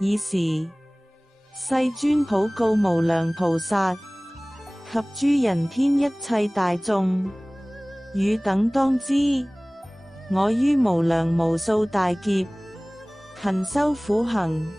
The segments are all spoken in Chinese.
以时世尊普告无量菩萨及诸人天一切大众，汝等当知，我于无量无数大劫勤修苦行，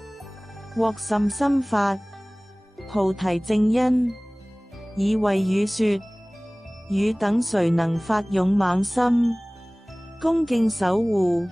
获甚深法菩提正因，以为语说，汝等谁能发勇猛心，恭敬守护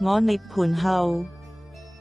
我涅盘后？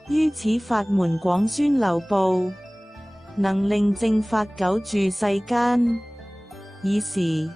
于此法门广宣流布，能令正法久住世间。以时，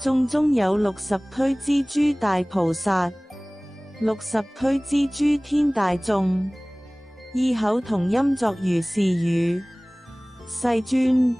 众中有六十区之诸大菩萨，六十区之诸天大众，异口同音作如是语：世尊，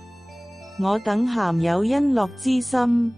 我等咸有因乐之心，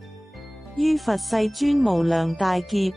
于佛世尊无量大劫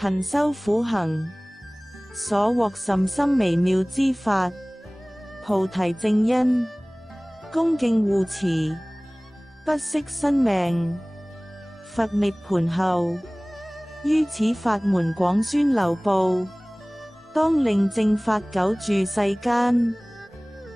勤修苦行。所获甚深微妙之法，菩提正因，恭敬护持，不惜生命。佛涅盘后，于此法门广宣流布，当令正法久住世间。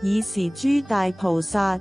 以时，诸大菩萨，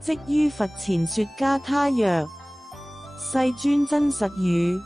即于佛前说加他曰：世尊真实语，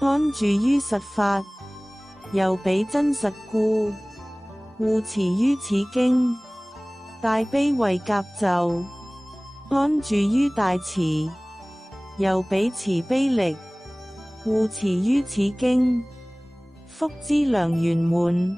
安住于实法。又比真实故，护持于此经；大悲为甲就，安住于大慈。又比慈悲力，护持于此经。福之良圆满，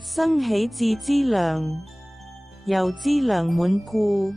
生起智之良，由之良满故，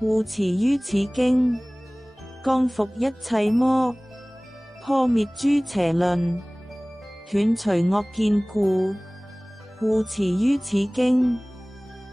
护持于此经。降伏一切魔，破灭诸邪论。犬除恶见故，护持于此经；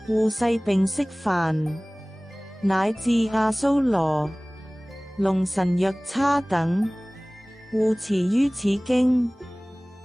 护世并释凡，乃至阿苏罗、龙神若差等，护持于此经。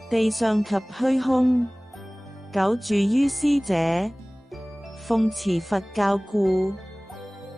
地上及虚空，久住于师者，奉持佛教故，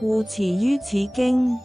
护持于此经。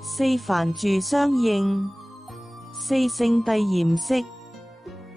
四凡住相应，四圣帝严释。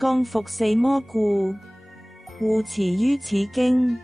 当复四魔故护持于此经，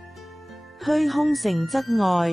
虚空成则外，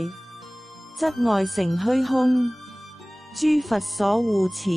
则外成虚空。诸佛所护持，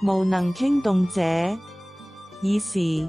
无能倾动者。以时，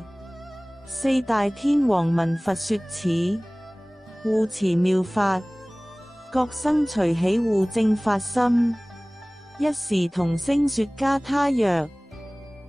四大天王闻佛说此护持妙法，各生随喜护正法心。一时同声说加他曰：“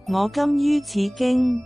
我今于此经。”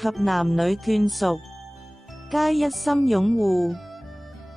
及男女眷属，皆一心拥护，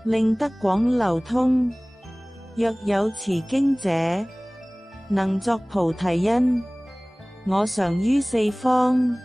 令德广流通。若有持经者，能作菩提因。我常于四方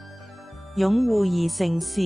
拥护而成事。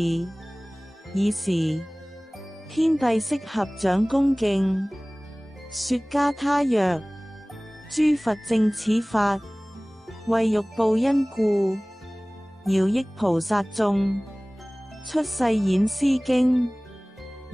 以时，天帝释合掌恭敬，说加他曰：诸佛正此法，为欲报恩故。要益菩萨众出世演斯经，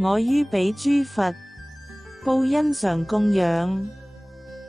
我于彼诸佛报恩常供养，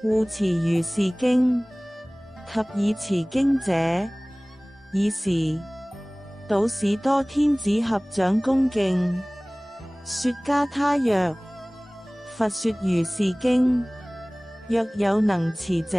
护持如是经及以持经者，以时导使多天子合掌恭敬，说加他曰：佛说如是经，若有能持者，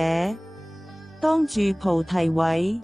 当住菩提位。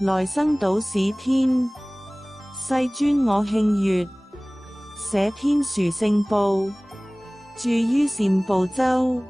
来生导市天，世尊我庆月，写天殊圣部，住于善宝洲，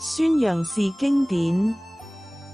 宣扬是经典。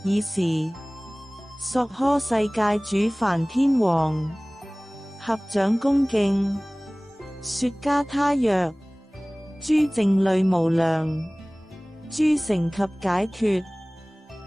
以时，索诃世界主梵天王合掌恭敬，说加他曰：诸正类无量，诸成及解脱，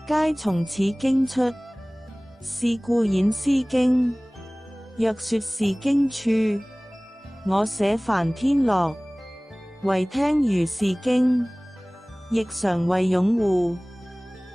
皆从此经出。是故演诗经，若说是经处，我舍梵天乐，为听如是经，亦常为拥护。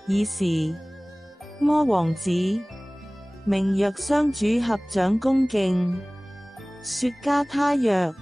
以时，魔王子名曰相主，合掌恭敬，说加他曰：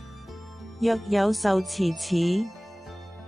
若有受持此，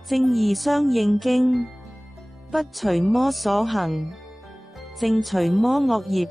正义相应经，不随魔所行。正除魔恶业，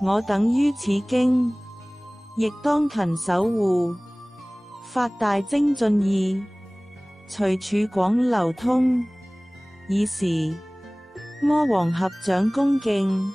我等于此经，亦当勤守护，发大精进意，随处广流通。以时，魔王合掌恭敬，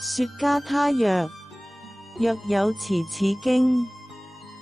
说加他曰：若有持此经，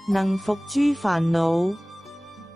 能伏诸烦恼，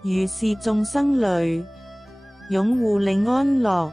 如是众生类，拥护令安乐。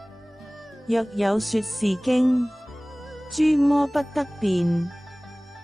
若有说是经，诸魔不得便。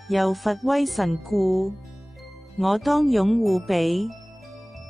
由佛威神故，我当拥护彼。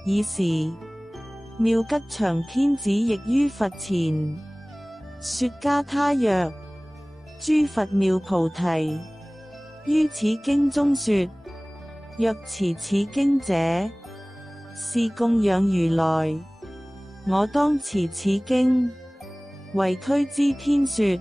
以时，妙吉祥天子亦于佛前说加他曰：“诸佛妙菩提，于此经中说，若持此经者，是供养如来。我当持此经。”为区之天说，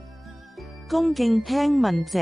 恭敬听闻者，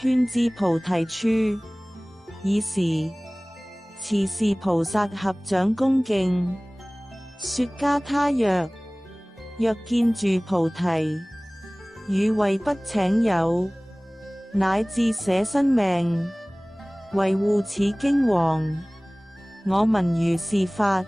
劝至菩提处。以时，慈氏菩萨合掌恭敬，说加他曰：若见住菩提，与为不请有，乃至舍身命，维护此经王。我闻如是法，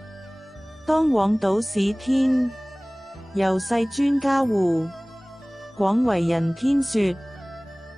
当往倒使天。由世尊家护，广为人天说。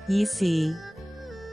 以时，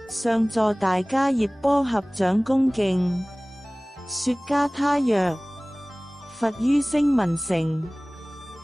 上座大家热波合掌恭敬。说家他曰：佛于声闻成，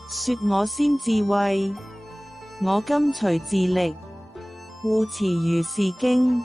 说我先智慧，我今随自力护持如是经。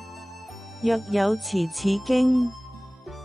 若有持此经，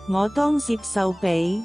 我当接受彼，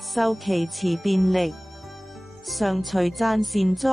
受其持便利。常除赞善哉！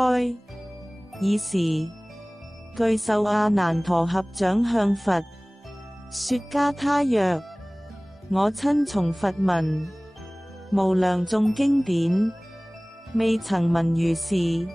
以时，具受阿难陀合掌向佛，说加他曰：“我亲从佛闻无量众经典，未曾闻如是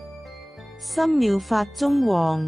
深妙法中王。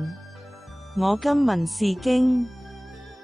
我今闻是经，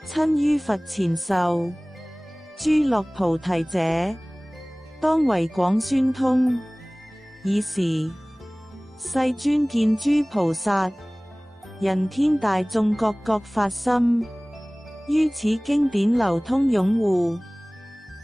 亲于佛前受诸乐菩提者，当为广宣通。”以时，世尊见诸菩萨、人天大众，各各发心，于此经典流通拥护，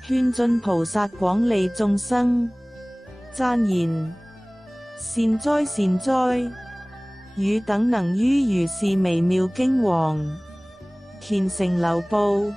劝进菩萨广利众生，赞言：“善哉，善哉！汝等能于如是微妙经王，虔诚流布，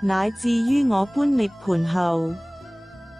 乃至于我般涅盘后，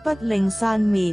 不令散灭。”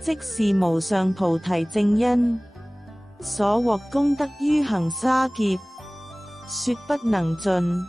即是无上菩提正因所获功德于行沙劫说不能尽。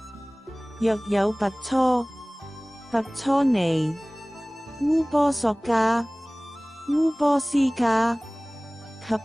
若有拔初、拔初尼、乌波索伽、乌波斯伽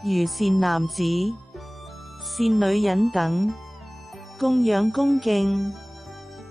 及如善男子、善女人等供养恭敬、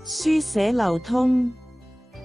书写流通、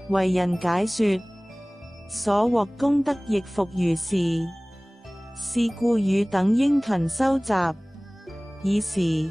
为人解说。所获功德亦复如是。是故与等应勤收集，以时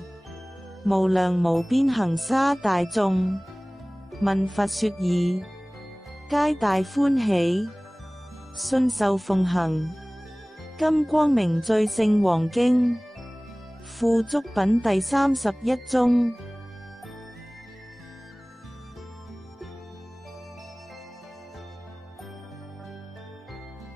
无量无边行沙大众问佛说已，皆大欢喜，信受奉行。《金光明最胜王经》富足品第三十一宗。